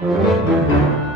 Música